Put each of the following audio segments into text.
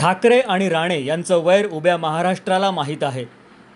ठाकरे आणि राणे यांचं वैर उभ्या महाराष्ट्राला माहीत आहे.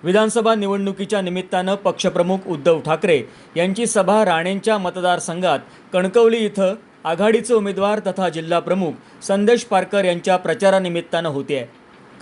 विधानसभा निवडणुकीच्या निमित्तानं पक्षप्रमुख उद्धव ठाकरे यांची सभा राणेंच्या मतदारसंघात कणकवली इथं आघाडीचे उमेदवार तथा जिल्हा प्रमुख संदेश पारकर यांच्या प्रचारानिमित्तानं होते आहे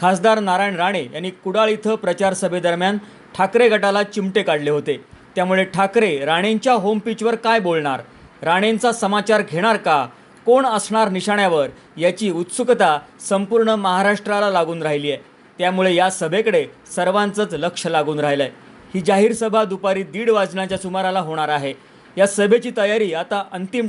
खासदार नारायण राणे यांनी कुडाळ इथं प्रचार सभेदरम्यान ठाकरे गटाला चिमटे काढले होते. त्यामुळे ठाकरे राणेंच्या होम पिचवर काय बोलणार? राणेंचा समाचार घेणार का? कोण असणार निशाण्यावर याची उत्सुकता संपूर्ण महाराष्ट्राला लागून राहिली आहे. त्यामुळे या सभेकडे सर्वांचंच लक्ष लागून राहिलं आहे ही जाहीर सभा दुपारी दीड वाजण्याच्या सुमाराला होणार आहे. या सभेची तयारी आता अंतिम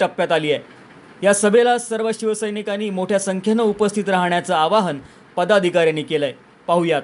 टप्प्यात आली आहे. या सभेला सर्व शिवसैनिकांनी मोठ्या संख्येनं उपस्थित राहण्याचं आवाहन पदाधिकाऱ्यांनी केलं आहे पाहूयात.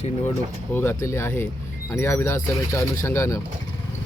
ची निवडणूक होऊ घातलेली आहे आणि या विधानसभेच्या अनुषंगानं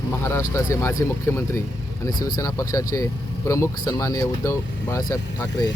महाराष्ट्राचे माजी मुख्यमंत्री आणि शिवसेना पक्षाचे प्रमुख सन्माननीय उद्धव बाळासाहेब ठाकरे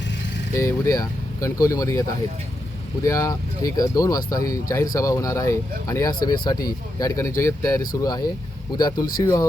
हे उद्या कणकवलीमध्ये येत आहेत. उद्या एक दोन वाजता ही जाहीर सभा होणार आहे आणि या सभेसाठी या ठिकाणी जय्यत तयारी सुरू आहे. उद्या तुलसी विवाह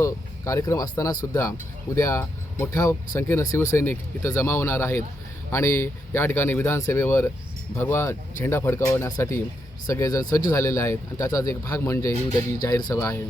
कार्यक्रम असतानासुद्धा उद्या मोठ्या संख्येनं शिवसैनिक इथं जमा होणार आहेत आणि या ठिकाणी विधानसभेवर भगवा झेंडा फडकावण्यासाठी सगळेजण सज्ज झालेले आहेत आणि त्याचाच एक भाग म्हणजे ही उद्याची जाहीर सभा आहे.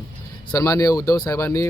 सन्माननीय उद्धव साहेबांनी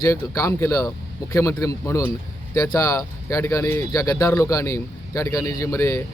जे काम केलं मुख्यमंत्री म्हणून त्याचा त्या ठिकाणी ज्या गद्दार लोकांनी त्या ठिकाणी जी मध्ये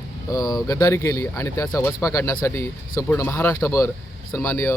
गद्दारी केली आणि त्याचा वसपा काढण्यासाठी संपूर्ण महाराष्ट्रभर सन्माननीय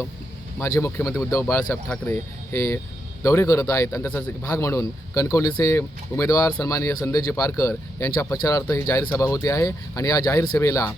माजी मुख्यमंत्री उद्धव बाळासाहेब ठाकरे हे दौरे करत आहेत आणि त्याचाच एक भाग म्हणून कणकवलीचे उमेदवार सन्माननीय संदेशजी पारकर यांच्या प्रचारार्थ ही जाहीर सभा होती आहे आणि या जाहीर सभेला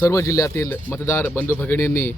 सर्व जिल्ह्यातील मतदार बंधू भगिनींनी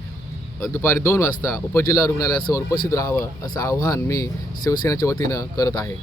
दुपारी दोन वाजता उपजिल्हा रुग्णालयासमोर उपस्थित राहावं असं आव्हान मी शिवसेनेच्या वतीनं करत आहे.